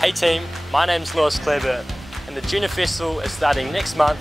Hey team, my name's Lewis Clareburt and the Junior Festival is starting next month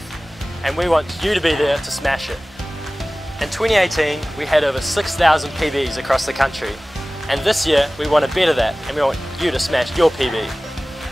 and we want you to be there to smash it. In 2018 we had over 6,000 PBs across the country and this year we want to better that and we want you to smash your PB.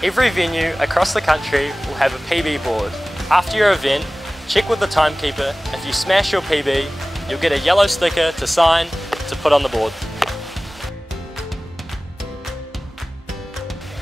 Every venue across the country will have a PB board. After your event, check with the timekeeper. If you smash your PB, you'll get a yellow sticker to sign to put on the board.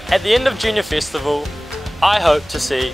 At the end of Junior Festival, I hope to see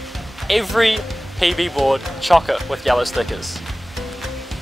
every PB board chock it with yellow stickers.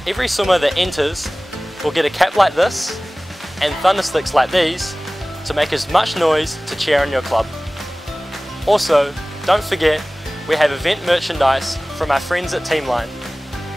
Every swimmer that enters will get a cap like this and thunder sticks like these to make as much noise to cheer on your club. Also, don't forget, we have event merchandise from our friends at Teamline,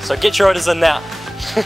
so get your orders in now.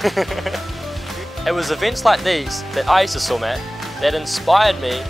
it was events like these that I used to swim at that inspired me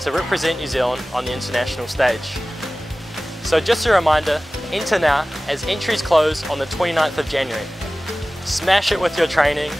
to represent New Zealand on the international stage. So just a reminder, enter now as entries close on the 29th of January. Smash it with your training,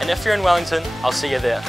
and if you're in Wellington, I'll see you there.